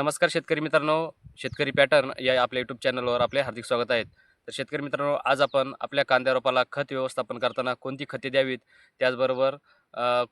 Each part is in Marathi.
नमस्कार शेतकरी मित्रांनो. शेतकरी पॅटर्न या आपल्या यूट्यूब चॅनलवर आपले हार्दिक स्वागत आहेत तर शेतकरी मित्रांनो आज आपण आपल्या कांद्या रोपाला खत व्यवस्थापन करताना कोणती खते द्यावीत? त्याचबरोबर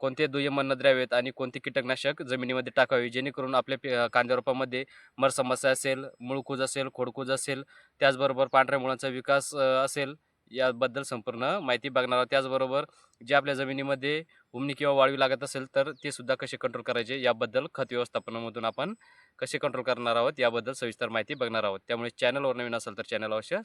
कोणते दुय्यम अन्न द्यावेत आणि कोणते कीटकनाशक जमिनीमध्ये टाकावे? जेणेकरून आपल्या पि- कांद्या रोपामध्ये मर समस्या असेल मुळकूज असेल खोडकूज असेल त्याचबरोबर पांढऱ्या मुळांचा विकास असेल याबद्दल संपूर्ण माहिती बघणार आहोत. त्याचबरोबर जे आपल्या जमिनीमध्ये उमणी किंवा वाळवी लागत असेल तर ते सुद्धा कसे कंट्रोल करायचे? याबद्दल खत व्यवस्थापनामधून आपण कसे कंट्रोल करणार आहोत याबद्दल सविस्तर माहिती बघणार आहोत. त्यामुळे चॅनलवर नवीन असेल तर चॅनल अवश्य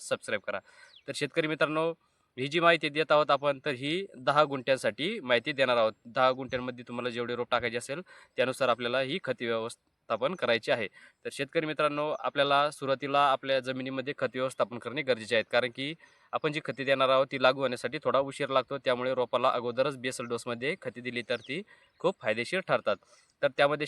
सबस्क्राईब करा. तर शेतकरी मित्रांनो ही जी माहिती देत आहोत आपण तर ही दहा गुंठ्यांसाठी माहिती देणार आहोत. दहा गुंठ्यांमध्ये तुम्हाला जेवढे रोप टाकायचे असेल त्यानुसार आपल्याला ही खत व्यवस्थापन करायची आहे. तर शेतकरी मित्रांनो आपल्याला सुरुवातीला आपल्या जमिनीमध्ये खत व्यवस्थापन करणे गरजेचे आहेत कारण की आपण जी खते देणार आहोत ती लागू होण्यासाठी थोडा उशीर लागतो. त्यामुळे रोपाला अगोदरच बेसल डोसमध्ये खते दिली तर ती खूप फायदेशीर ठरतात. तर त्यामध्ये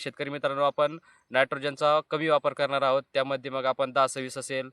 शेतकरी मित्रांनो आपण नायट्रोजनचा कमी वापर करणार आहोत. त्यामध्ये मग आपण दहा सव्वीस असेल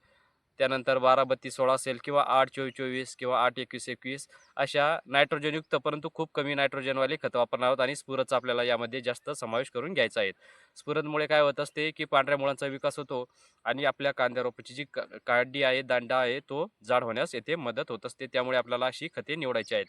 त्यानंतर बारा बत्तीस सोळा असेल किंवा आठ चोवीस चोवीस किंवा आठ एकवीस एकवीस अशा नायट्रोजनयुक्त परंतु खूप कमी नायट्रोजनवाले खतं वापरणार आहोत आणि स्फुरचा आपल्याला यामध्ये जास्त समावेश करून घ्यायचा आहे. स्फुरदमुळे काय होत असते की पांढऱ्या मुळांचा विकास होतो आणि आपल्या कांद्या रोपाची जी का- काडी आहे दांडा आहे तो जाड होण्यास येथे मदत होत असते. त्यामुळे आपल्याला अशी खते निवडायची आहेत.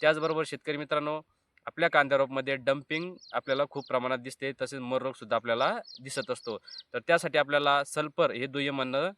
त्याचबरोबर शेतकरी मित्रांनो आपल्या कांद्या रोपमध्ये डम्पिंग आपल्याला खूप प्रमाणात दिसते तसेच मर आपल्याला दिसत असतो. तर त्यासाठी आपल्याला सल्फर हे दुय्यम अन्न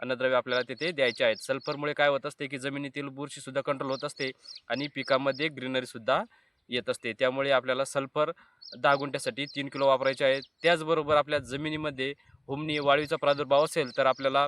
अन्नद्रव्य आपल्याला तिथे द्यायचे आहेत. सल्फरमुळे काय होत असते की जमिनीतील बुरशीसुद्धा कंट्रोल होत असते आणि पिकामध्ये ग्रीनरीसुद्धा येत असते. त्यामुळे आपल्याला सल्फर दहा गुंठ्यासाठी तीन किलो वापरायचे आहे त्याचबरोबर आपल्या जमिनीमध्ये हुमणी वाळवीचा प्रादुर्भाव असेल तर आपल्याला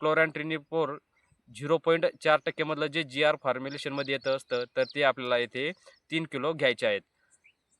क्लोरॅन्ट्रिनिपोर झिरो पॉईंट चार टक्केमधलं जे जी आर फॉर्म्युलेशनमध्ये येतं असतं तर ते आपल्याला येथे तीन किलो घ्यायचे आहेत.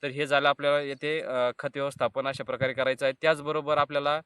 तर हे झालं आपल्याला येथे खत व्यवस्थापन अशा प्रकारे करायचं आहे. त्याचबरोबर आपल्याला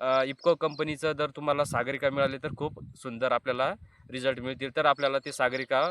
इपको इफको कंपनीचं जर तुम्हाला सागरिका मिळाली तर खूप सुंदर आपल्याला रिझल्ट मिळतील. तर आपल्याला ते सागरिका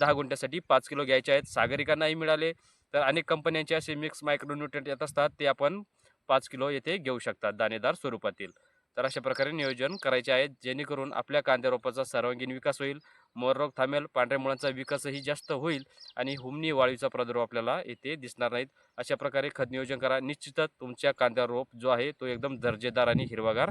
दहा गुंठ्यासाठी पाच किलो घ्यायचे आहेत. सागरिका नाही मिळाले तर अनेक कंपन्यांचे असे मिक्स मायक्रोन्युट्रेंट येत असतात ते आपण पाच किलो येथे घेऊ शकतात दाणेदार स्वरूपातील. तर अशा प्रकारे नियोजन करायचे आहे. जेणेकरून आपल्या कांद्या रोपाचा सर्वांगीण विकास होईल. मोर रोग थांबेल. पांढऱ्या मुळांचा विकासही जास्त होईल. आणि हुमणी वाळीचा प्रादुर्भाव आपल्याला येथे दिसणार नाहीत. अशा प्रकारे खत नियोजन करा. निश्चितच तुमच्या कांद्या रोप जो आहे तो एकदम दर्जेदार आणि हिरवागार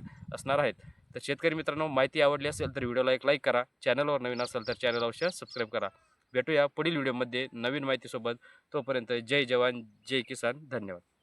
असणार आहेत. तर शेतकरी मित्रांनो माहिती आवडली असेल तर व्हिडिओला एक लाईक करा. चॅनलवर नवीन असेल तर चॅनल अवश्य सबस्क्राईब करा. भेटूया पुढील व्हिडिओमध्ये नवीन माहितीसोबत. तोपर्यंत जय जवान जय किसान. धन्यवाद.